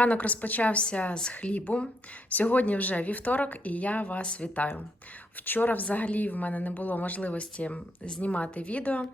ранок розпочався з хлібу. Сьогодні вже вівторок, і я вас вітаю. Вчора взагалі в мене не було можливості знімати відео,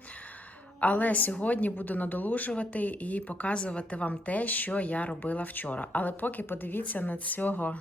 але сьогодні буду надолужувати і показувати вам те, що я робила вчора. Але поки подивіться на цього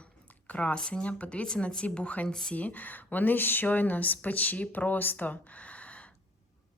красення, подивіться на ці буханці. Вони щойно з печі просто.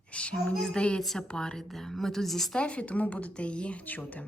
Ще мені здається, пар іде. Ми тут зі Стефі, тому будете її чути.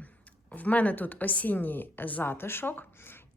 В мене тут осінній затишок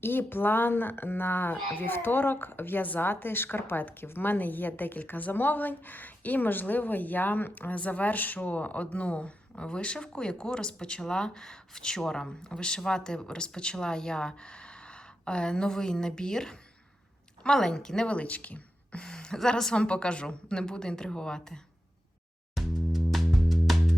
і план на вівторок в'язати шкарпетки. В мене є декілька замовлень, і, можливо, я завершу одну вишивку, яку розпочала вчора. Вишивати розпочала я е, новий набір. Маленький, невеличкий. Зараз вам покажу, не буду інтригувати.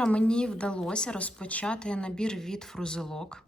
Вчора мені вдалося розпочати набір від фрузелок.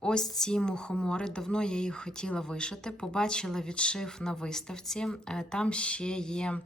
Ось ці мухомори. Давно я їх хотіла вишити. Побачила відшив на виставці. Е, Там ще є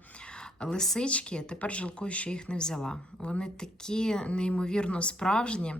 лисички. Тепер жалкую, що їх не взяла. Вони такі неймовірно справжні,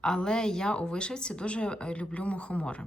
але я у вишивці дуже е, люблю мухомори.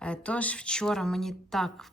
Е, Тож вчора мені так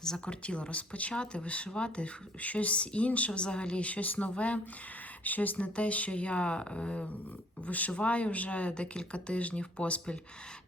закортіло розпочати, вишивати щось інше взагалі, щось нове щось не те, що я е, вишиваю вже декілька тижнів поспіль.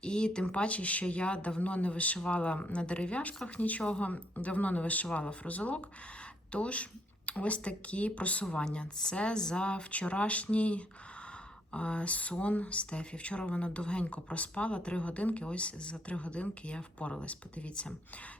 І тим паче, що я давно не вишивала на дерев'яшках нічого, давно не вишивала фрузелок. Тож, ось такі просування. Це за вчорашній е, сон Стефі. Вчора вона довгенько проспала, три годинки. Ось за три годинки я впоралась. Подивіться.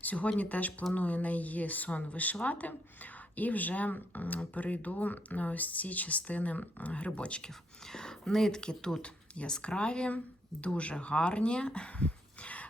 Сьогодні теж планую на її сон вишивати. І вже перейду на ось ці частини грибочків. Нитки тут яскраві, дуже гарні,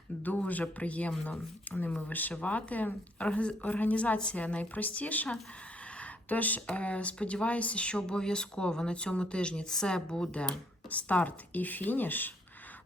дуже приємно ними вишивати. Організація найпростіша. Тож, е, сподіваюся, що обов'язково на цьому тижні це буде старт і фініш.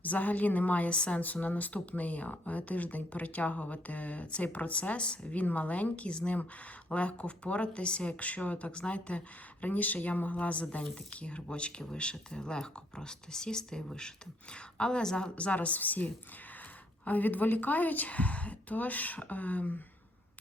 Взагалі немає сенсу на наступний е, тиждень перетягувати цей процес. Він маленький, з ним легко впоратися. Якщо так знаєте, раніше я могла за день такі грибочки вишити. Легко просто сісти і вишити. Але за, зараз всі е, відволікають, тож е,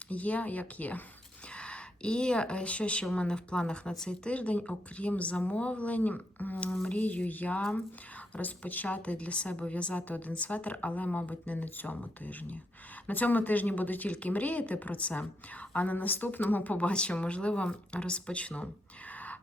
є як є. І е, що ще в мене в планах на цей тиждень, окрім замовлень, мрію я розпочати для себе в'язати один светр, але, мабуть, не на цьому тижні. На цьому тижні буду тільки мріяти про це, а на наступному побачу, можливо, розпочну.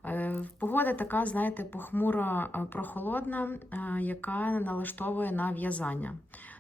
Е, Погода така, знаєте, похмуро е, прохолодна, е, яка налаштовує на в'язання.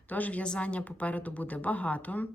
Тож в'язання попереду буде багато.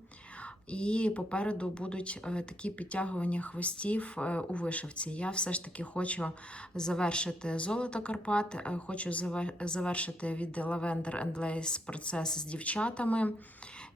І попереду будуть е, такі підтягування хвостів е, у вишивці. Я все ж таки хочу завершити золото Карпат, е, хочу завершити від Lavender and Lace процес з дівчатами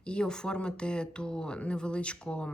і оформити ту невеличку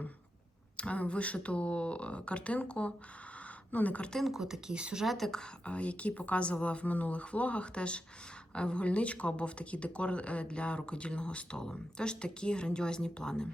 вишиту картинку. Ну, не картинку, такий сюжетик, який показувала в минулих влогах теж в гольничку або в такий декор для рукодільного столу. Тож такі грандіозні плани.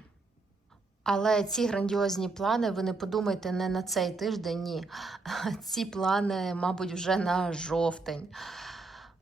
Але ці грандіозні плани, ви не подумайте не на цей тиждень, ні. Ці плани, мабуть, вже на жовтень.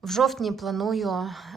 В жовтні планую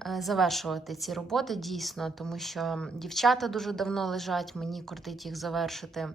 е, завершувати ці роботи дійсно, тому що дівчата дуже давно лежать, мені кортить їх завершити.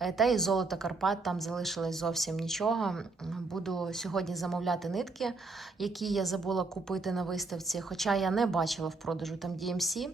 Е, Та і золото Карпат там залишилось зовсім нічого. Буду сьогодні замовляти нитки, які я забула купити на виставці, хоча я не бачила в продажу там DMC.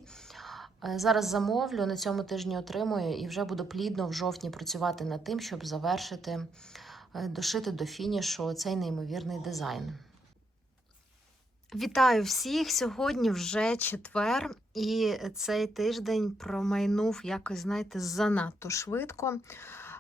Е, Зараз замовлю, на цьому тижні отримую і вже буду плідно в жовтні працювати над тим, щоб завершити, е, дошити до фінішу цей неймовірний дизайн. Вітаю всіх! Сьогодні вже четвер, і цей тиждень промайнув якось, знаєте, занадто швидко.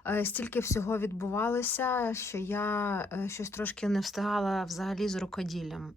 Е, Стільки всього відбувалося, що я щось трошки не встигала взагалі з рукоділлям.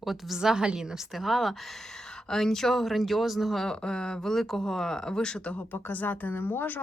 От взагалі не встигала. Е, Нічого грандіозного, е, великого вишитого показати не можу,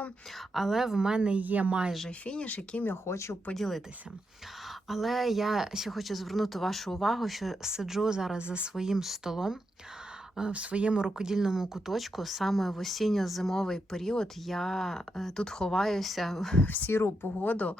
але в мене є майже фініш, яким я хочу поділитися. Але я ще хочу звернути вашу увагу, що сиджу зараз за своїм столом е, в своєму рукодільному куточку. Саме в осінньо-зимовий період я тут ховаюся в сіру погоду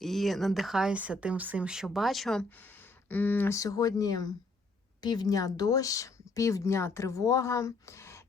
і надихаюся тим всім, що бачу. Сьогодні півдня дощ, півдня тривога.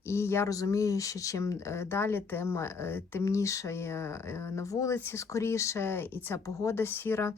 І я розумію, що чим е, далі, тим е, темнішає е, на вулиці скоріше, і ця погода сіра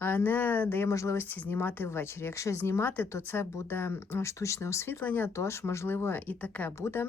е, не дає можливості знімати ввечері. Якщо знімати, то це буде штучне освітлення, тож, можливо, і таке буде.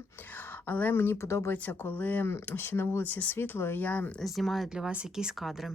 Але мені подобається, коли ще на вулиці світло, і я знімаю для вас якісь кадри.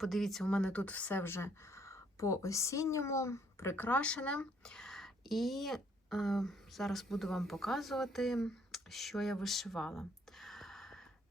Подивіться, у мене тут все вже по осінньому прикрашене. І зараз буду вам показувати, що я вишивала.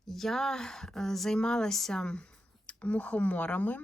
Я е, займалася мухоморами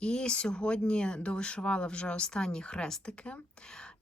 і сьогодні довишивала вже останні хрестики.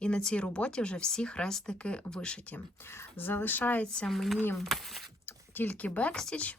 І на цій роботі вже всі хрестики вишиті. Залишається мені тільки бекстіч,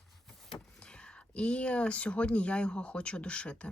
і е, сьогодні я його хочу дошити.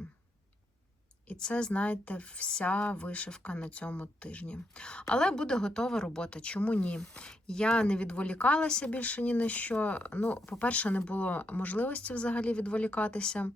І це, знаєте, вся вишивка на цьому тижні. Але буде готова робота. Чому ні? Я не відволікалася більше ні на що. Ну, по-перше, не було можливості взагалі відволікатися.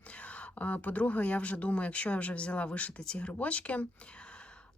Е, По-друге, я вже думаю, якщо я вже взяла вишити ці грибочки,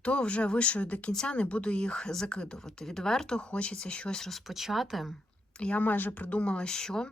то вже вишию до кінця, не буду їх закидувати. Відверто хочеться щось розпочати. Я майже придумала, що,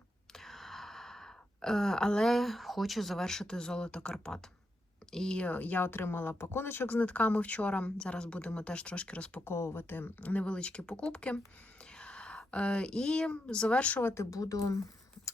Е, але хочу завершити золото Карпат. І я отримала пакуночок з нитками вчора. Зараз будемо теж трошки розпаковувати невеличкі покупки. Е, І завершувати буду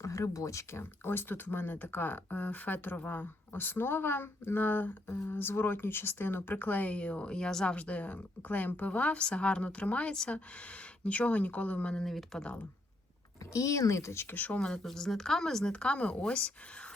грибочки. Ось тут в мене така е, фетрова основа на е, зворотню частину. Приклею я завжди клеєм ПВА, все гарно тримається, нічого ніколи в мене не відпадало. І ниточки. Що в мене тут з нитками? З нитками ось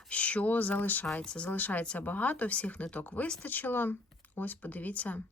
що залишається. Залишається багато, всіх ниток вистачило. Ось, подивіться,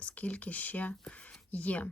скільки ще є.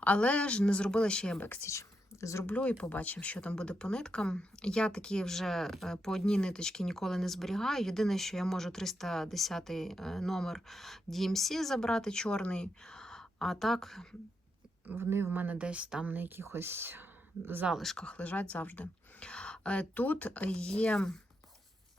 Але ж не зробила ще я бекстіч. Зроблю і побачимо, що там буде по ниткам. Я такі вже е, по одній ниточці ніколи не зберігаю. Єдине, що я можу 310 е, номер DMC забрати чорний. А так, вони в мене десь там на якихось залишках лежать завжди. Е, Тут є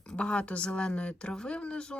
багато зеленої трави внизу,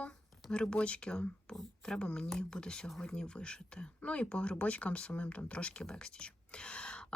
грибочки, бо треба мені їх буде сьогодні вишити. Ну і по грибочкам самим там трошки бекстіч.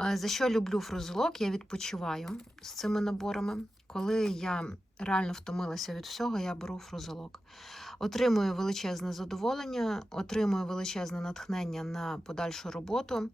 Е, За що люблю фрузелок? Я відпочиваю з цими наборами. Коли я реально втомилася від всього, я беру фрузелок. Отримую величезне задоволення, отримую величезне натхнення на подальшу роботу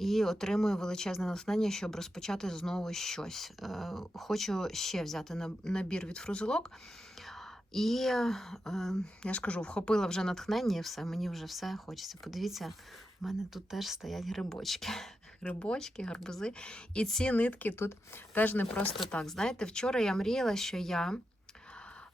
і отримую величезне натхнення, щоб розпочати знову щось. Е, Хочу ще взяти набір від фрузелок. І е, я ж кажу, вхопила вже натхнення і все, мені вже все хочеться. Подивіться, в мене тут теж стоять грибочки. Грибочки, гарбузи. І ці нитки тут теж не просто так. Знаєте, вчора я мріяла, що я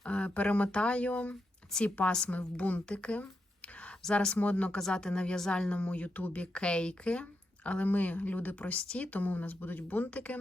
е, перемотаю ці пасми в бунтики. Зараз модно казати на в'язальному Ютубі кейки, але ми люди прості, тому у нас будуть бунтики.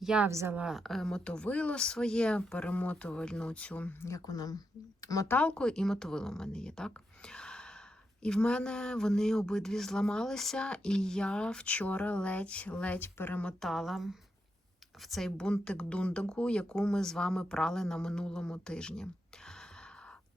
Я взяла е, мотовило своє, перемотувальну цю, як вона, моталку, і мотовило в мене є, так? І в мене вони обидві зламалися, і я вчора ледь-ледь перемотала в цей бунтик дундагу, яку ми з вами прали на минулому тижні.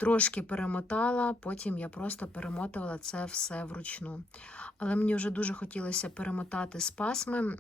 Трошки перемотала, потім я просто перемотувала це все вручну. Але мені вже дуже хотілося перемотати з пасми.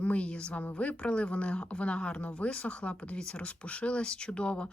Ми її з вами випрали, вони, вона гарно висохла. Подивіться, розпушилась чудово.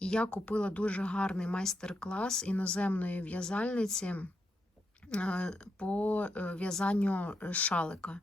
І я купила дуже гарний майстер-клас іноземної в'язальниці е, по е, в'язанню шалика.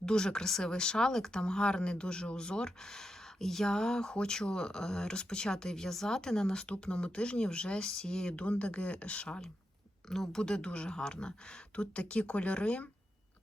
Дуже красивий шалик, там гарний дуже узор. Я хочу е, розпочати в'язати на наступному тижні вже з цієї дундаги шаль. Ну, буде дуже гарно. Тут такі кольори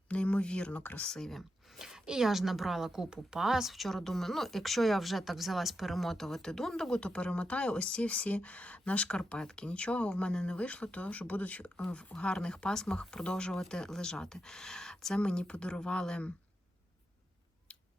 неймовірно красиві. І я ж набрала купу пас. Вчора думаю, ну, якщо я вже так взялась перемотувати дундагу, то перемотаю ось ці всі на шкарпетки. Нічого в мене не вийшло, тож будуть е, в гарних пасмах продовжувати лежати. Це мені подарували.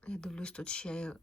Я дивлюсь, тут ще е,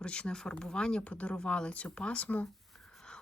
ручне фарбування подарували цю пасму.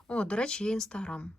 О, до речі, є інстаграм.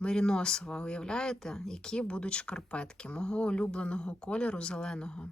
Меріносова, уявляєте, які будуть шкарпетки мого улюбленого кольору зеленого.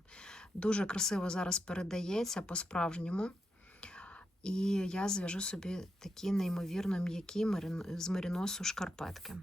Дуже красиво зараз передається по-справжньому. І я зв'яжу собі такі неймовірно м'які з меріносу шкарпетки.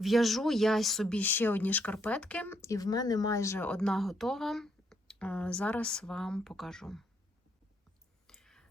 В'яжу я собі ще одні шкарпетки, і в мене майже одна готова. Е, Зараз вам покажу.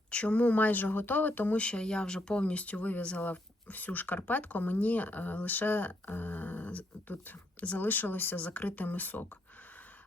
Чому майже готове? Тому що я вже повністю вив'язала всю шкарпетку, мені е, лише е, тут залишилося закрити мисок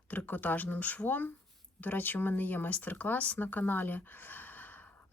трикотажним швом. До речі, у мене є майстер-клас на каналі.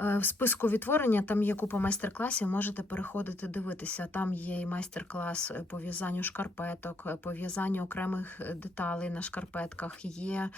Е, В списку відтворення там є купа майстер-класів, можете переходити дивитися. Там є і майстер-клас е, по в'язанню шкарпеток, е, по в'язанню окремих деталей на шкарпетках. Є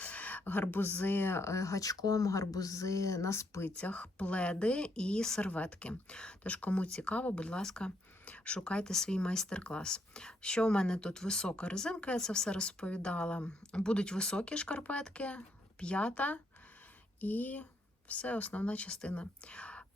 гарбузи гачком, гарбузи на спицях, пледи і серветки. Тож, кому цікаво, будь ласка, шукайте свій майстер-клас. Що у мене тут висока резинка, я це все розповідала. Будуть високі шкарпетки, п'ята і все основна частина.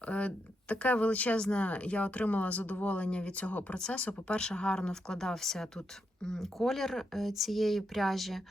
Е, Таке величезне я отримала задоволення від цього процесу. По-перше, гарно вкладався тут колір е, цієї пряжі.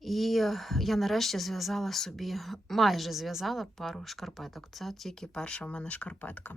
І я нарешті зв'язала собі, майже зв'язала пару шкарпеток. Це тільки перша в мене шкарпетка.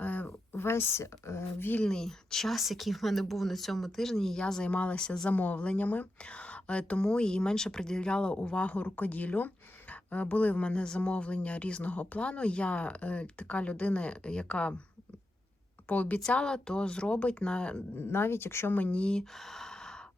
Е, Весь вільний час, який в мене був на цьому тижні, я займалася замовленнями, тому і менше приділяла увагу рукоділлю. Е, Були в мене замовлення різного плану. Я е, така людина, яка пообіцяла, то зробить, навіть якщо мені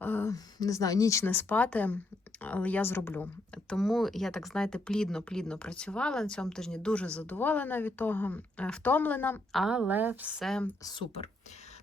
е, не знаю, ніч не спати, але я зроблю. Тому я так, знаєте, плідно-плідно працювала на цьому тижні, дуже задоволена від того, втомлена, але все супер.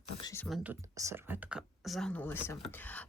Так, щось в мене тут серветка загнулася.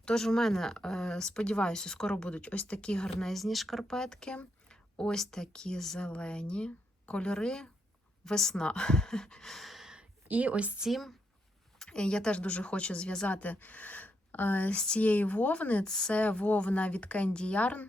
Тож, в мене, сподіваюся, скоро будуть ось такі гарнезні шкарпетки, ось такі зелені кольори весна. І ось ці е, я теж дуже хочу зв'язати е, з цієї вовни. Це вовна від Candy Yarn.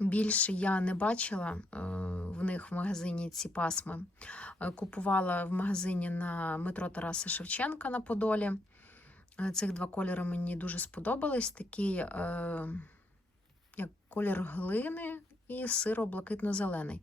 Більше я не бачила е, в них в магазині ці пасми. Купувала в магазині на метро Тараса Шевченка на Подолі. Цих два кольори мені дуже сподобались. Такий як колір глини і сиро-блакитно-зелений.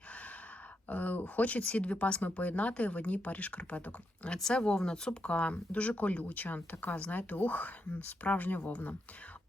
Е, Хочу ці дві пасми поєднати в одній парі шкарпеток. Це вовна цупка, дуже колюча, така, знаєте, ух, справжня вовна.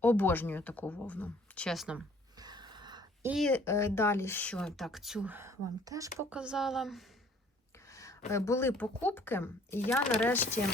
Обожнюю таку вовну, чесно. І е, далі що? Так, цю вам теж показала. Е, були покупки, і я нарешті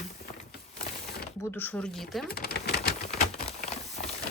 буду шурдіти.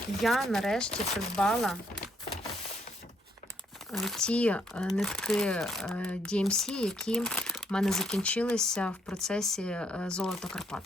Я нарешті придбала ті е, нитки е, DMC, які в мене закінчилися в процесі е, Золото Карпат.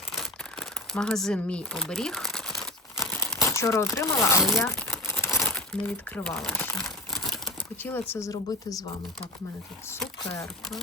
Магазин мій оберіг. Вчора отримала, але я не відкривала ще. Хотіла це зробити з вами. Так, у мене тут цукерка.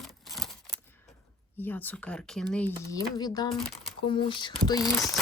Я цукерки не їм, віддам комусь, хто їсть.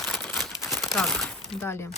Так, далі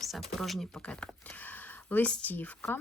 все, порожній пакет. Листівка,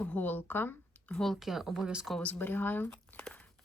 голка. Голки обов'язково зберігаю.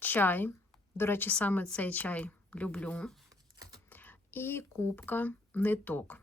Чай. До речі, саме цей чай люблю. І кубка ниток.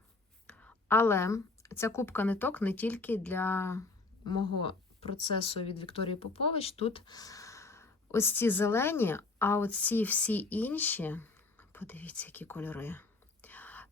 Але ця кубка ниток не тільки для мого процесу від Вікторії Попович. Тут ось ці зелені, а оці всі інші, подивіться, які кольори.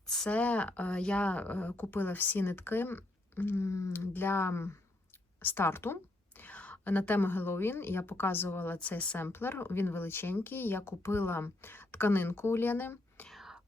Це е, я е, купила всі нитки для старту. На тему Геловін я показувала цей семплер, він величенький. Я купила тканинку у Лєни.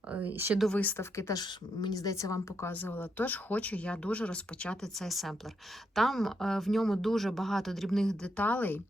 Е, Ще до виставки теж, мені здається, вам показувала. Тож хочу я дуже розпочати цей семплер. Там е, в ньому дуже багато дрібних деталей.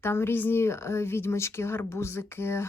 Там різні е, відьмочки, гарбузики,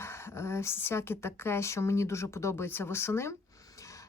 всяке таке, що мені дуже подобається восени.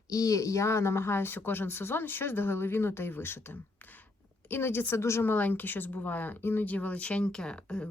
І я намагаюся кожен сезон щось до Геловіну та й вишити. Іноді це дуже маленьке щось буває, іноді величеньке. Е,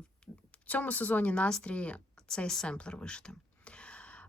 В цьому сезоні настрій цей семплер вишити.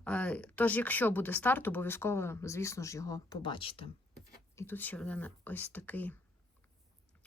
Е, Тож, якщо буде старт, обов'язково, звісно ж, його побачите. І тут ще в мене ось такий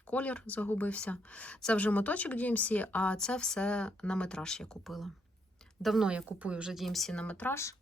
колір загубився. Це вже моточок DMC, а це все на метраж я купила. Давно я купую вже DMC на метраж.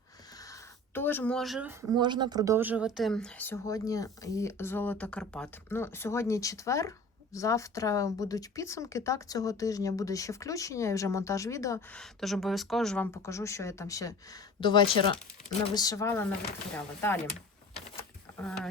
Тож може, можна продовжувати сьогодні і золото Карпат. Ну, сьогодні четвер, завтра будуть підсумки так, цього тижня, буде ще включення і вже монтаж відео. Тож обов'язково ж вам покажу, що я там ще до вечора навишивала, навитворяла. Далі.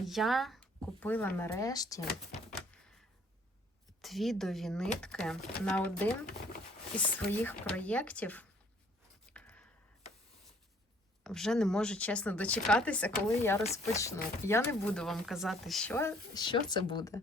Я купила нарешті твідові нитки на один із своїх проєктів. Вже не можу чесно дочекатися, коли я розпочну. Я не буду вам казати, що, що це буде.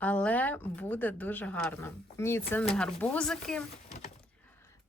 Але буде дуже гарно. Ні, це не гарбузики.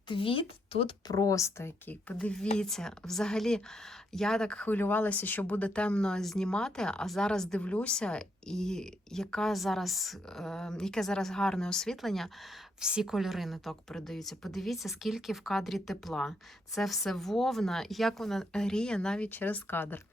Твіт тут просто який. Подивіться, взагалі, я так хвилювалася, що буде темно знімати, а зараз дивлюся, і яка зараз, е, яке зараз гарне освітлення. Всі кольори ниток передаються. Подивіться, скільки в кадрі тепла. Це все вовна, як вона гріє навіть через кадр.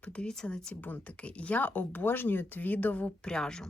Подивіться на ці бунтики. Я обожнюю твідову пряжу.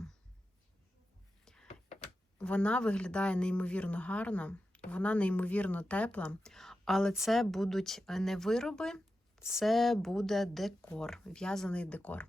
Вона виглядає неймовірно гарно, вона неймовірно тепла, але це будуть не вироби, це буде декор, в'язаний декор.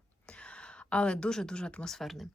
Але дуже-дуже атмосферний.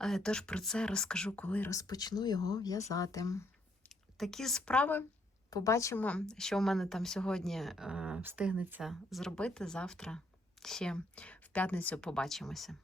Е, Тож про це розкажу, коли розпочну його в'язати. Такі справи. Побачимо, що в мене там сьогодні е, встигнеться зробити завтра. Ще в п'ятницю побачимося.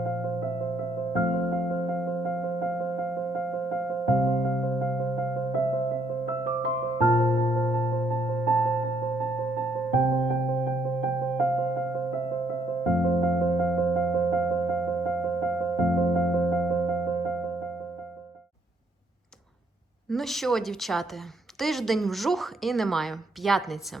Що, дівчата, тиждень вжух і не маю. П'ятниця.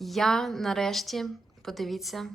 Я нарешті, подивіться,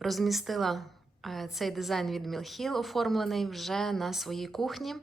розмістила е, цей дизайн від Мілхіл, оформлений вже на своїй кухні.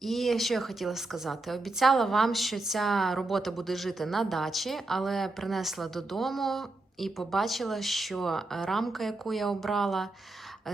І що я хотіла сказати? Обіцяла вам, що ця робота буде жити на дачі, але принесла додому і побачила, що рамка, яку я обрала,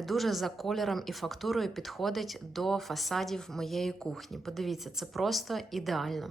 дуже за кольором і фактурою підходить до фасадів моєї кухні. Подивіться, це просто ідеально.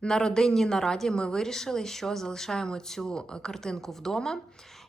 На родинній нараді ми вирішили, що залишаємо цю е, картинку вдома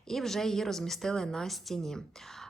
і вже її розмістили на стіні.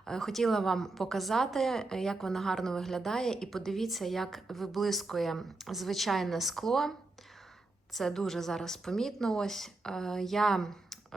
Е, Хотіла вам показати, е, як вона гарно виглядає, і подивіться, як виблискує звичайне скло. Це дуже зараз помітно. Ось Е, я е,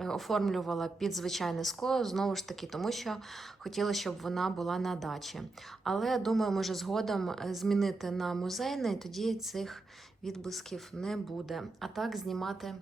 оформлювала під звичайне скло, знову ж таки, тому що хотіла, щоб вона була на дачі. Але думаю, може згодом е, змінити на музейне, і тоді цих відблисків не буде. А так знімати,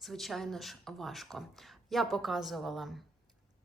звичайно ж, важко. Я показувала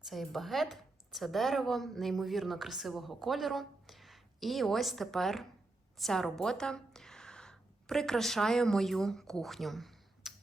цей багет, це дерево, неймовірно красивого кольору. І ось тепер ця робота прикрашає мою кухню.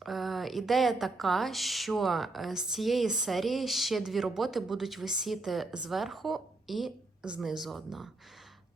Е, ідея така, що е, з цієї серії ще дві роботи будуть висіти зверху і знизу одна.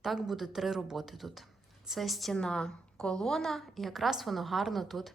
Так буде три роботи тут. Це стіна колона, і якраз воно гарно тут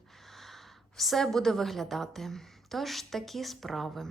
все буде виглядати. Тож такі справи.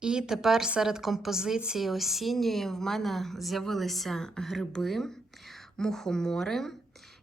І тепер серед композиції осінньої в мене з'явилися гриби, мухомори.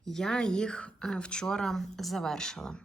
Я їх е, вчора завершила.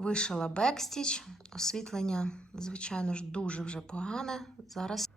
Вишила бекстіч, освітлення, звичайно ж, дуже вже погане. Зараз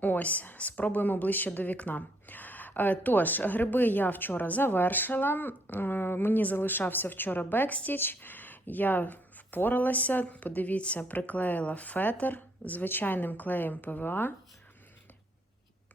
ось, спробуємо ближче до вікна. Е, Тож, гриби я вчора завершила. Мені залишався вчора бекстіч. Я впоралася, подивіться, приклеїла фетр звичайним клеєм ПВА.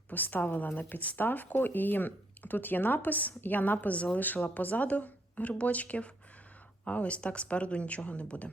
Поставила на підставку, і тут є напис. Я напис залишила позаду грибочків, а ось так спереду нічого не буде.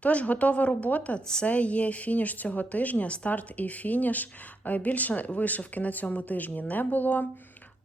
Тож, готова робота це є фініш цього тижня, старт і фініш. Е, Більше вишивки на цьому тижні не було.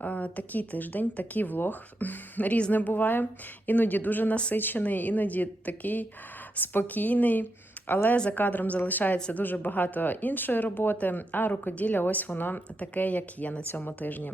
Е, Такий тиждень, такий влог різне буває. Іноді дуже насичений, іноді такий спокійний. Але за кадром залишається дуже багато іншої роботи, а рукоділля ось воно таке, як є на цьому тижні.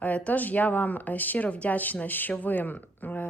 Е, Тож я вам е, щиро вдячна, що ви е,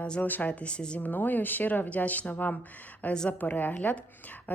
залишаєтеся зі мною. Щиро вдячна вам за перегляд.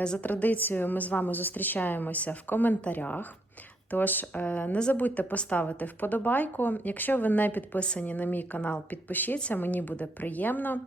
За традицією, ми з вами зустрічаємося в коментарях. Тож не забудьте поставити вподобайку. Якщо ви не підписані на мій канал, підпишіться, мені буде приємно.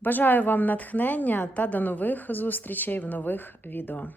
Бажаю вам натхнення та до нових зустрічей в нових відео.